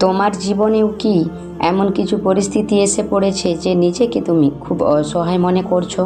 তোমার জীবনেও কি এমন কিছু পরিস্থিতি এসে পড়েছে যে নিজেকে তুমি খুব অসহায় মনে করছ?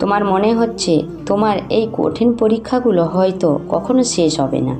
তোমার মনে হচ্ছে তোমার এই কঠিন পরীক্ষাগুলো হয়তো কখনো শেষ হবে না।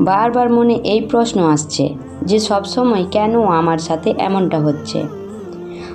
বারবার মনে এই প্রশ্ন আসছে যে সবসময় কেন আমার সাথে এমনটা হচ্ছে?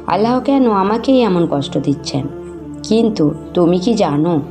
আল্লাহ কেন আমাকেই এমন কষ্ট দিচ্ছেন? কিন্তু তুমি কি জানো,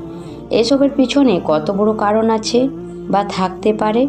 এসবের পিছনে কত বড় কারণ আছে বা থাকতে পারে?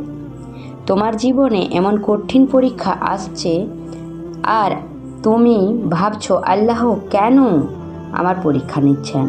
তোমার জীবনে এমন কঠিন পরীক্ষা আসছে, আর তুমি ভাবছ, আল্লাহ কেন আমার পরীক্ষা নিচ্ছেন?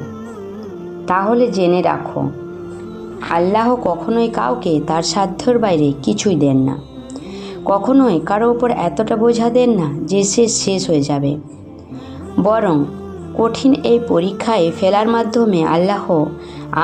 তাহলে জেনে রাখো, আল্লাহ কখনোই কাউকে তার সাধ্যর বাইরে কিছুই দেন না। কখনোই কারও ওপর এতটা বোঝা দেন না যে সে শেষ হয়ে যাবে। বরং কঠিন এই পরীক্ষায় ফেলার মাধ্যমে আল্লাহ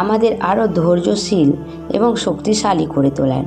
আমাদের আরও ধৈর্যশীল এবং শক্তিশালী করে তোলেন।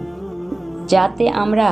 যাতে আমরা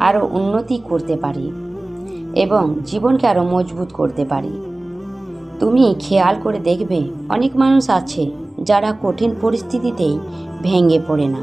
আরও উন্নতি করতে পারি এবং জীবনকে আরও মজবুত করতে পারি। তুমি খেয়াল করে দেখবে, অনেক মানুষ আছে যারা কঠিন পরিস্থিতিতেই ভেঙে পড়ে না।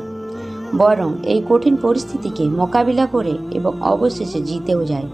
বরং এই কঠিন পরিস্থিতিকে মোকাবিলা করে এবং অবশেষে জিতেও যায়।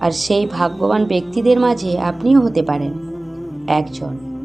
আর সেই ভাগ্যবান ব্যক্তিদের মাঝে আপনিও হতে পারেন একজন।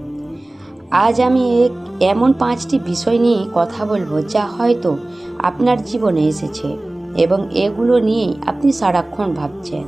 আজ আমি এক এমন পাঁচটি বিষয় নিয়ে কথা বলব যা হয়তো আপনার জীবনে এসেছে এবং এগুলো নিয়েই আপনি সারাক্ষণ ভাবছেন।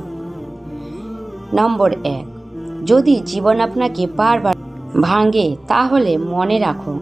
নম্বর এক, যদি জীবন আপনাকে বারবার ভাঙে, তাহলে মনে রাখো,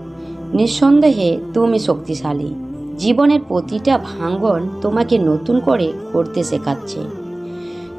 নিঃসন্দেহে তুমি শক্তিশালী। জীবনের প্রতিটা ভাঙ্গন তোমাকে নতুন করে করতে শেখাচ্ছে।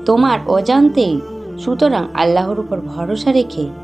তোমার অজান্তেই সুতরাং আল্লাহর উপর ভরসা রেখে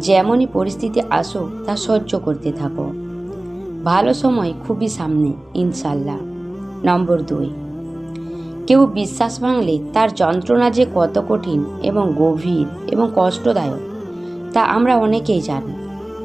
যেমনই পরিস্থিতি আসুক তা সহ্য করতে থাকো। ভালো সময় খুবই সামনে ইনশাল্লাহ নম্বর দুই। কেউ বিশ্বাস ভাঙলে তার যন্ত্রণা যে কত কঠিন এবং গভীর এবং কষ্টদায়ক, তা আমরা অনেকেই জানি।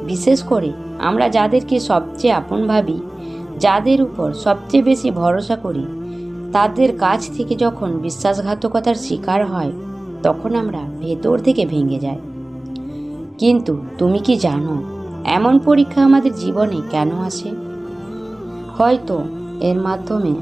বিশেষ করে আমরা যাদেরকে সবচেয়ে আপন ভাবি, যাদের উপর সবচেয়ে বেশি ভরসা করি, তাদের কাছ থেকে যখন বিশ্বাসঘাতকতার শিকার হয়, তখন আমরা ভেতর থেকে ভেঙে যাই। কিন্তু তুমি কি জানো, এমন পরীক্ষা আমাদের জীবনে কেন আসে? হয়তো এর মাধ্যমে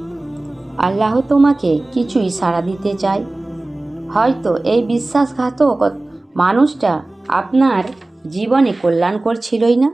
আল্লাহ তোমাকে কিছু ইশারা দিতে চায়। হয়তো এই বিশ্বাসঘাতক মানুষটা আপনার জীবনে কল্যাণকর ছিলই না।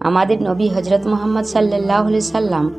আমাদের নবী হজরত মোহাম্মদ সাল্লাহ সাল্লাম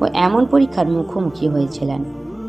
ও এমন পরীক্ষার মুখোমুখি হয়েছিলেন।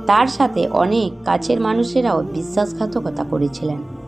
তার সাথে অনেক কাছের মানুষেরাও বিশ্বাসঘাতকতা করেছিলেন।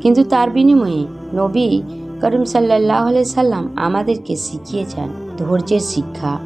কিন্তু তার বিনিময়ে নবী করিম সাল্লাহ সাল্লাম আমাদেরকে শিখিয়েছেন ধৈর্যের শিক্ষা।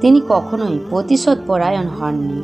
তিনি কখনোই প্রতিশোধ পরায়ণ হননি।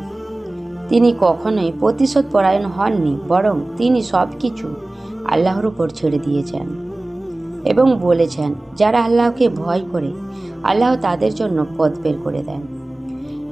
তিনি কখনোই প্রতিশোধ পরায়ণ হননি, বরং তিনি সব কিছু আল্লাহর উপর ছেড়ে দিয়েছেন এবং বলেছেন, যারা আল্লাহকে ভয় করে, আল্লাহ তাদের জন্য পথ বের করে দেন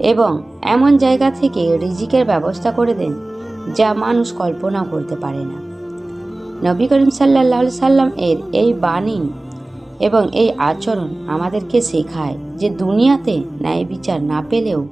এবং এমন জায়গা থেকে রিজিকের ব্যবস্থা করে দেন যা মানুষ কল্পনাও করতে পারে না। নবী করিম সাল্লাহ সাল্লাম এর এই বাণী এবং এই আচরণ আমাদেরকে শেখায় যে দুনিয়াতে ন্যায় বিচার না পেলেও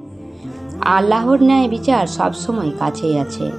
আল্লাহর ন্যায় বিচার সবসময় কাছেই আছে।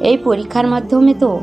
এই পরীক্ষার মাধ্যমে তো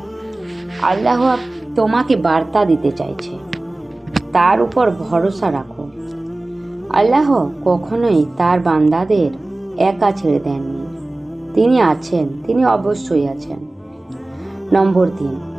আল্লাহ তোমাকে বার্তা দিতে চাইছে। তার উপর ভরসা রাখো। আল্লাহ কখনোই তার বান্দাদের একা ছেড়ে দেননি। তিনি আছেন, তিনি অবশ্যই আছেন। নম্বর তিন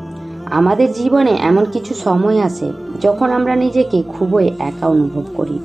আমাদের জীবনে এমন কিছু সময় আসে যখন আমরা নিজেকে খুবই একা অনুভব করি।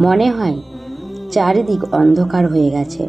মনে হয় চারিদিক অন্ধকার হয়ে গেছে।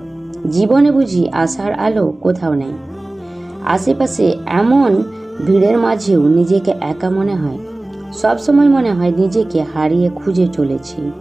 জীবনে বুঝি আশার আলো কোথাও নেই। আশেপাশে এমন ভিড়ের মাঝেও নিজেকে একা মনে হয়। সব সময় মনে হয় নিজেকে হারিয়ে খুঁজে চলেছি।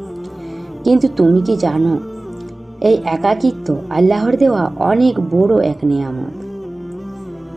কিন্তু তুমি কি জানো, এই একাকিত্ব আল্লাহর দেওয়া অনেক বড় এক নিয়ামত।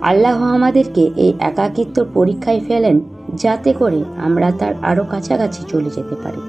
আল্লাহ আমাদেরকে এই একাকিত্ব পরীক্ষায় ফেলেন যাতে করে আমরা তার আরও কাছাকাছি চলে যেতে পারি।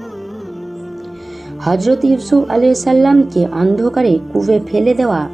হজরত ইউসুফ সাল্লামকে অন্ধকারে কুবে ফেলে দেওয়া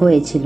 হয়েছিল।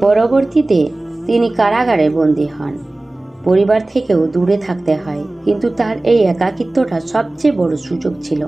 পরবর্তীতে তিনি কারাগারে বন্দী হন। পরিবার থেকেও দূরে থাকতে হয়, কিন্তু তার এই একাকিত্বটা সবচেয়ে বড় সুযোগ ছিল,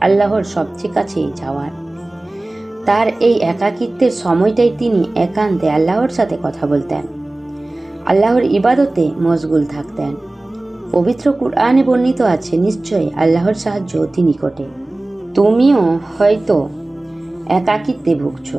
আল্লাহর সবচেয়ে কাছে যাওয়ার। তার এই একাকিত্বের সময়টাই তিনি একান্তে আল্লাহর সাথে কথা বলতেন। আল্লাহর ইবাদতে মশগুল থাকতেন। পবিত্র কুরআনে বর্ণিত আছে, নিশ্চয়ই আল্লাহর সাহায্য অতি নিকটে। তুমিও হয়তো একাকিত্বে ভুগছ।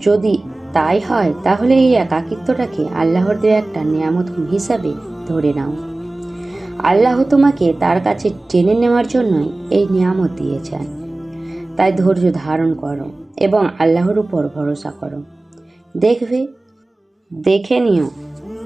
যদি তাই হয়, তাহলে এই একাকিত্বটাকে আল্লাহর দেওয়া একটা নিয়ামত হিসাবে ধরে নাও। আল্লাহ তোমাকে তার কাছে টেনে নেওয়ার জন্যই এই নিয়ামত দিয়েছেন। তাই ধৈর্য ধারণ করো এবং আল্লাহর উপর ভরসা করো। দেখবে, দেখে নিও,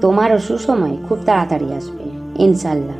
তোমারও সুসময় খুব তাড়াতাড়ি আসবে ইনশাল্লাহ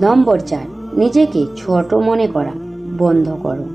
নম্বর চার, নিজেকে ছোট মনে করা বন্ধ করো।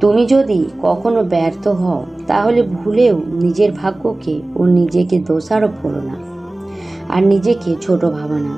তুমি যদি কখনো ব্যর্থ হও, তাহলে ভুলেও নিজের ভাগ্যকে ও নিজেকে দোষারোপ করো না, আর নিজেকে ছোট ভাবো না।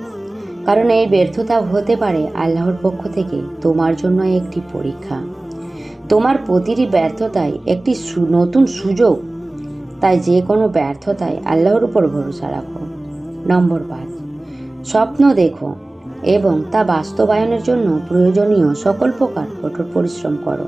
কারণ এই ব্যর্থতা হতে পারে আল্লাহর পক্ষ থেকে তোমার জন্য একটি পরীক্ষা। তোমার প্রতিটি ব্যর্থতায় একটি নতুন সুযোগ। তাই যে কোনো ব্যর্থতায় আল্লাহর উপর ভরসা রাখো। নম্বর পাঁচ, স্বপ্ন দেখো এবং তা বাস্তবায়নের জন্য প্রয়োজনীয় সকল প্রকার কঠোর পরিশ্রম করো।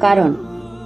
কারণ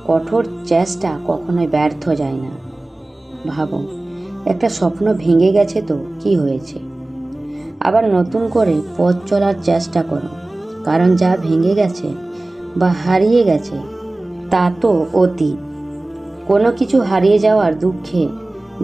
কঠোর চেষ্টা কখনোই ব্যর্থ যায় না। ভাবো, একটা স্বপ্ন ভেঙে গেছে তো কি হয়েছে? আবার নতুন করে পথ চলার চেষ্টা করো, কারণ যা ভেঙে গেছে বা হারিয়ে গেছে, তা তো অতীত। কোনো কিছু হারিয়ে যাওয়ার দুঃখে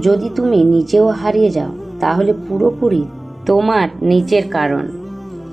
যদি তুমি নিজেও হারিয়ে যাও, তাহলে পুরোপুরি তোমার নিচের কারণ।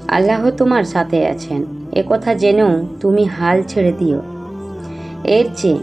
আল্লাহ তোমার সাথে আছেন। কথা জেনেও তুমি হাল ছেড়ে দিও। এর চেয়ে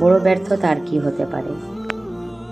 বড় ব্যর্থতা আর কি হতে পারে?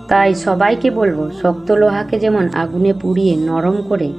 তাই সবাইকে বলব, শক্ত লোহাকে যেমন আগুনে পুড়িয়ে নরম করে,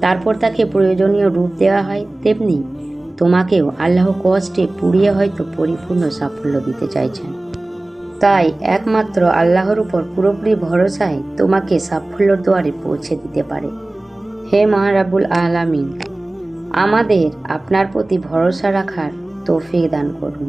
তারপর তাকে প্রয়োজনীয় রূপ দেওয়া হয়, তেমনি তোমাকেও আল্লাহ কষ্টে পুড়িয়ে হয়তো পরিপূর্ণ সাফল্য দিতে চাইছেন। তাই একমাত্র আল্লাহর উপর পুরোপুরি ভরসায় তোমাকে সাফল্য দুয়ারে পৌঁছে দিতে পারে। হে মহারাবুল আলামিন, আমাদের আপনার প্রতি ভরসা রাখার তৌফিক দান করুন।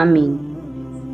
আমিন।